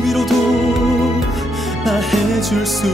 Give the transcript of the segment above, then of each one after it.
위로도 나 해줄 수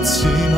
없지만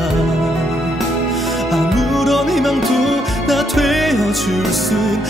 아무런 희망도 나 되어줄 순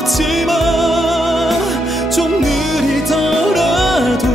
없지만 좀 느리더라도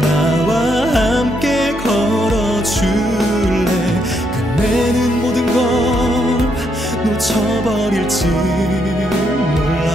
나와 함께 걸어줄래? 끝내는 모든 걸 놓쳐버릴지 몰라.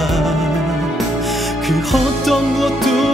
그 어떤 것도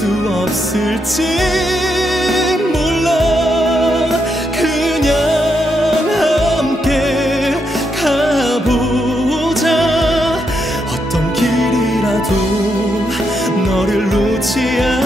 수 없을지 몰라. 그냥 함께 가보자. 어떤 길이라도 너를 놓지 않